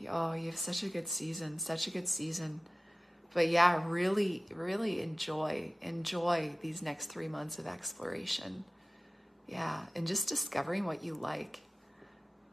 Oh, you have such a good season, such a good season but yeah, really, really enjoy, enjoy these next three months of exploration. Yeah, and just discovering what you like.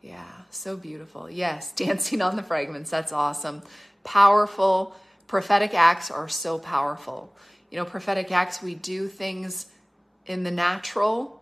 Yeah, so beautiful. Yes, dancing on the fragments. That's awesome. Powerful. Prophetic acts are so powerful. You know, prophetic acts, we do things in the natural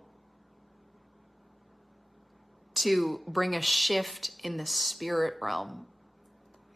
to bring a shift in the spirit realm.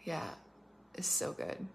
Yeah, it's so good.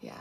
Yeah.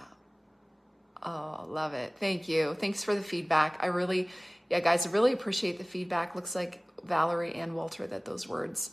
Oh, love it. Thank you. Thanks for the feedback. I really, yeah, guys, really appreciate the feedback. Looks like Valerie and Walter that those words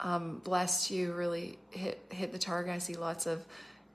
um, blessed you. Really hit hit the target. I see lots of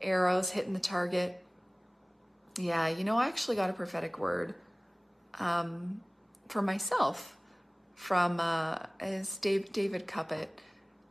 arrows hitting the target. Yeah, you know, I actually got a prophetic word um, for myself from uh, is Dave, David Cuppett,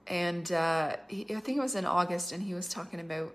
and uh, he, I think it was in August, and he was talking about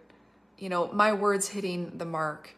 you know, my words hitting the mark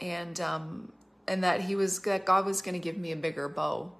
and um and that he was that God was going to give me a bigger bow.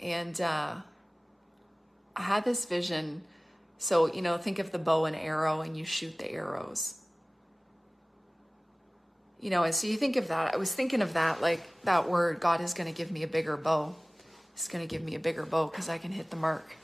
And uh I had this vision. So, you know, think of the bow and arrow and you shoot the arrows. You know, and so you think of that. I was thinking of that like that word God is going to give me a bigger bow. He's going to give me a bigger bow cuz I can hit the mark.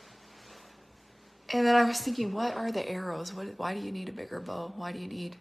And then I was thinking, what are the arrows? What, why do you need a bigger bow? Why do you need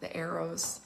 the arrows?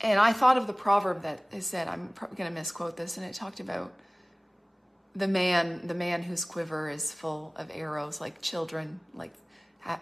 And I thought of the proverb that is said, I'm probably going to misquote this, and it talked about the man, the man whose quiver is full of arrows, like children, like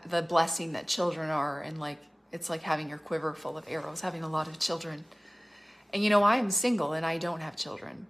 the blessing that children are, and like it's like having your quiver full of arrows, having a lot of children. And you know, I am single and I don't have children.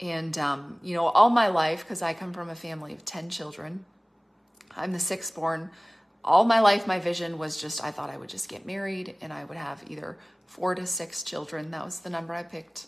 And, um, you know, all my life, because I come from a family of 10 children, I'm the sixth born. All my life, my vision was just I thought I would just get married and I would have either four to six children. That was the number I picked.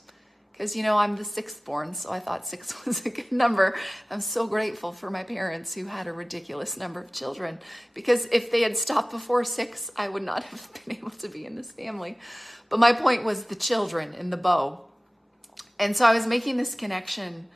Because, you know, I'm the sixth born, so I thought six was a good number. I'm so grateful for my parents who had a ridiculous number of children. Because if they had stopped before six, I would not have been able to be in this family. But my point was the children in the bow and so I was making this connection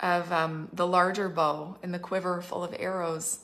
of um, the larger bow and the quiver full of arrows.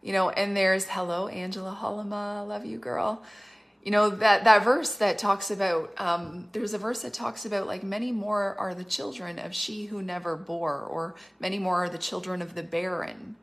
You know, and there's hello, Angela Hollema, love you, girl. You know that that verse that talks about um, there's a verse that talks about like many more are the children of she who never bore, or many more are the children of the barren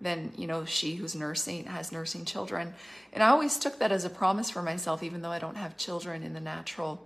than you know she who's nursing has nursing children and i always took that as a promise for myself even though i don't have children in the natural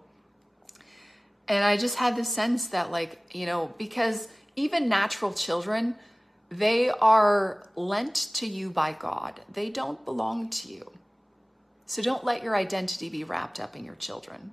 and i just had the sense that like you know because even natural children they are lent to you by god they don't belong to you so don't let your identity be wrapped up in your children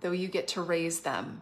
though you get to raise them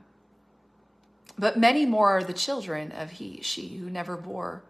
but many more are the children of he, she who never bore.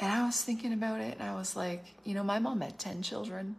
And I was thinking about it and I was like, you know, my mom had 10 children.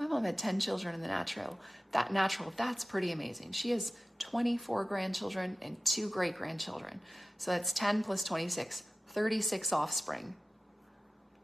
My mom had 10 children in the natural. That natural, that's pretty amazing. She has 24 grandchildren and two great grandchildren. So that's 10 plus 26, 36 offspring.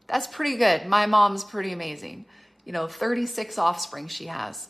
That's pretty good. My mom's pretty amazing. You know, 36 offspring she has.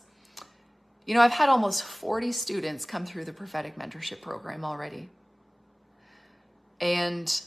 You know, I've had almost 40 students come through the prophetic mentorship program already. And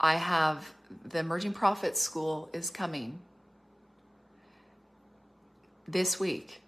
I have the Emerging Prophets School is coming this week.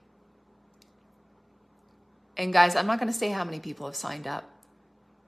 And guys, I'm not going to say how many people have signed up.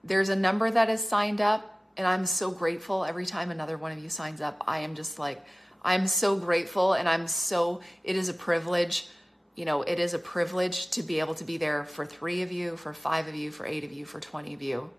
There's a number that has signed up, and I'm so grateful every time another one of you signs up. I am just like, I'm so grateful, and I'm so, it is a privilege you know, it is a privilege to be able to be there for three of you, for five of you, for eight of you, for 20 of you.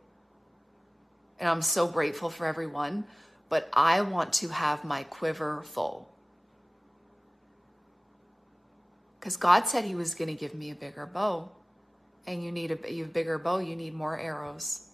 And I'm so grateful for everyone, but I want to have my quiver full. Because God said He was going to give me a bigger bow. And you need a, you have bigger bow, you need more arrows.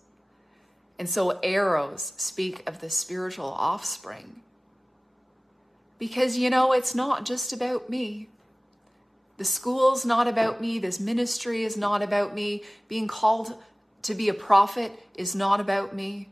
And so arrows speak of the spiritual offspring. Because, you know, it's not just about me. The school's not about me. This ministry is not about me. Being called to be a prophet is not about me.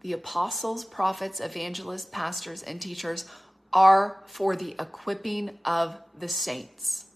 The apostles, prophets, evangelists, pastors, and teachers are for the equipping of the saints.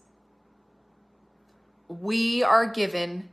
We are given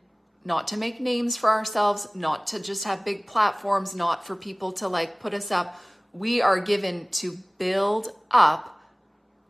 not to make names for ourselves, not to just have big platforms, not for people to like put us up. We are given to build up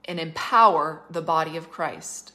and empower the body of Christ.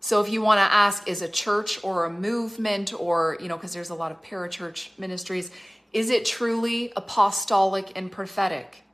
So if you want to ask, is a church or a movement or, you know, because there's a lot of parachurch ministries, is it truly apostolic and prophetic?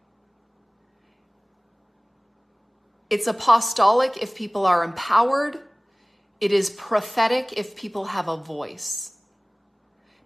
It's apostolic if people are empowered. It is prophetic if people have a voice.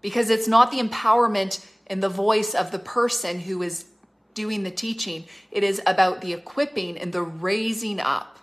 Because it's not the empowerment and the voice of the person who is doing the teaching, it is about the equipping and the raising up.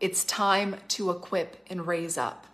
It's time to equip and raise up.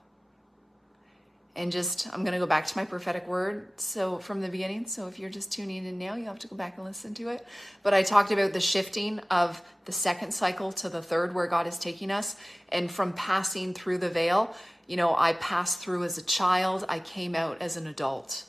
And just, I'm going to go back to my prophetic word. So, from the beginning. So, if you're just tuning in now, you have to go back and listen to it. But I talked about the shifting of the second cycle to the third, where God is taking us. And from passing through the veil, you know, I passed through as a child, I came out as an adult.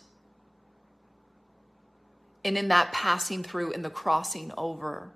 And in that passing through, in the crossing over,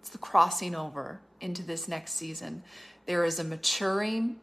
it's the crossing over into this next season. There is a maturing,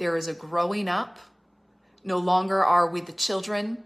there is a growing up. No longer are we the children,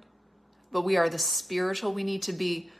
but we are the spiritual. We need to be,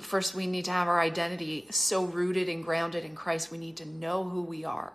first, we need to have our identity so rooted and grounded in Christ. We need to know who we are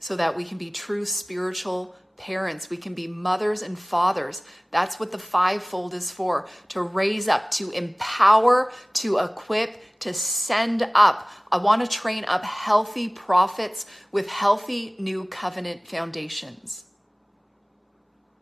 so that we can be true spiritual parents. We can be mothers and fathers. That's what the fivefold is for to raise up, to empower, to equip, to send up. I want to train up healthy prophets with healthy new covenant foundations.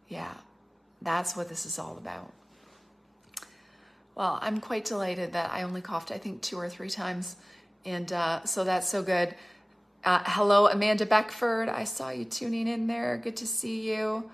Yeah, that's what this is all about. Well, I'm quite delighted that I only coughed, I think, two or three times. And uh, so that's so good. Uh, hello, Amanda Beckford. I saw you tuning in there. Good to see you.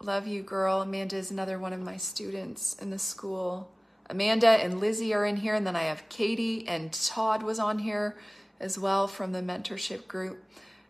Love you, girl. Amanda is another one of my students in the school. Amanda and Lizzie are in here, and then I have Katie and Todd was on here as well from the mentorship group.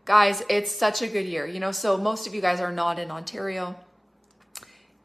Guys, it's such a good year. You know, so most of you guys are not in Ontario.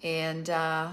And uh,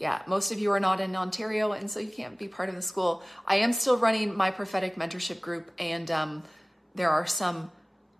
yeah, most of you are not in Ontario, and so you can't be part of the school. I am still running my prophetic mentorship group, and um, there are some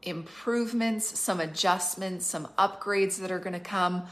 improvements, some adjustments, some upgrades that are going to come.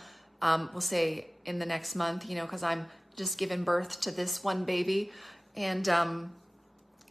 Um, we'll say in the next month, you know, because I'm just giving birth to this one baby. And um,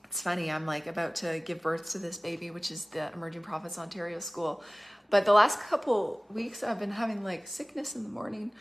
it's funny, I'm like about to give birth to this baby, which is the Emerging Prophets Ontario School. But the last couple weeks, I've been having like sickness in the morning,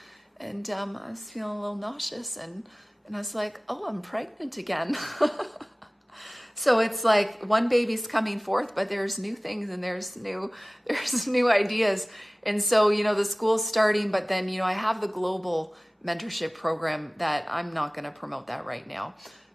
and um, I was feeling a little nauseous, and and I was like, oh, I'm pregnant again. so it's like one baby's coming forth, but there's new things and there's new there's new ideas, and so you know the school's starting, but then you know I have the global mentorship program that I'm not going to promote that right now,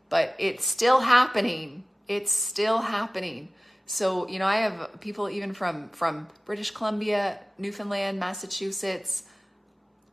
but it's still happening. It's still happening. So, you know, I have people even from from British Columbia, Newfoundland, Massachusetts,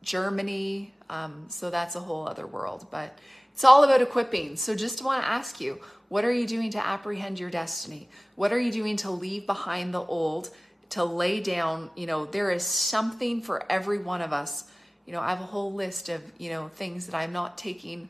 Germany. Um, so that's a whole other world, but it's all about equipping. So just want to ask you, what are you doing to apprehend your destiny? What are you doing to leave behind the old, to lay down, you know, there is something for every one of us. You know, I have a whole list of, you know, things that I'm not taking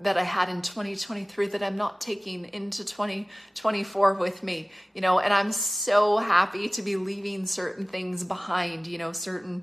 that I had in 2023 that I'm not taking into 2024 with me, you know, and I'm so happy to be leaving certain things behind, you know, certain,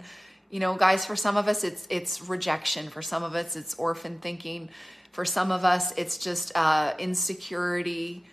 you know, guys, for some of us, it's, it's rejection. For some of us, it's orphan thinking. For some of us, it's just uh, insecurity,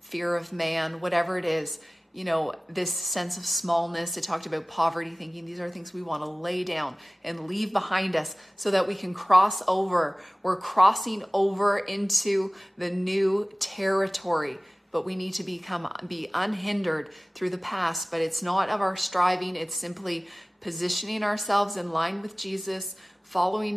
fear of man, whatever it is you know, this sense of smallness. It talked about poverty, thinking these are things we want to lay down and leave behind us so that we can cross over. We're crossing over into the new territory, but we need to become be unhindered through the past. But it's not of our striving, it's simply positioning ourselves in line with Jesus, following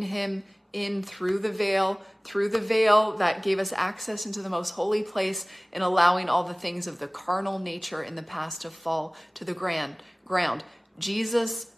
him in through the veil, through the veil that gave us access into the most holy place, and allowing all the things of the carnal nature in the past to fall to the grand, ground. Jesus,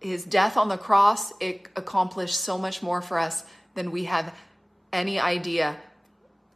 his death on the cross, it accomplished so much more for us than we have any idea.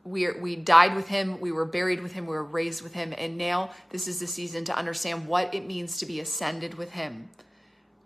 We, we died with him, we were buried with him, we were raised with him, and now this is the season to understand what it means to be ascended with him.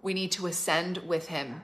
We need to ascend with him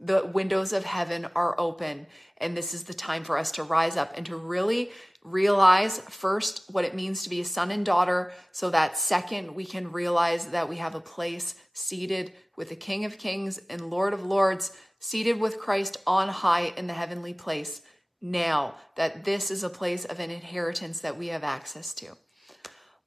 the windows of heaven are open. And this is the time for us to rise up and to really realize first what it means to be a son and daughter, so that second, we can realize that we have a place seated with the King of Kings and Lord of Lords, seated with Christ on high in the heavenly place. Now that this is a place of an inheritance that we have access to.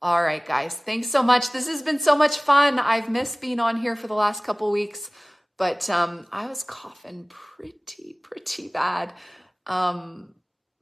All right, guys, thanks so much. This has been so much fun. I've missed being on here for the last couple weeks. But um, I was coughing pretty, pretty bad. Um,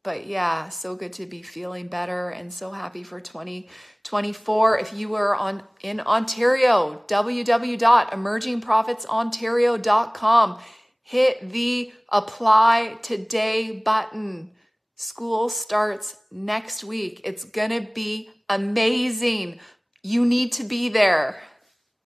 but yeah, so good to be feeling better and so happy for 2024. If you were on in Ontario, www.emergingprophetsontario.com. Hit the apply today button. School starts next week. It's going to be amazing. You need to be there.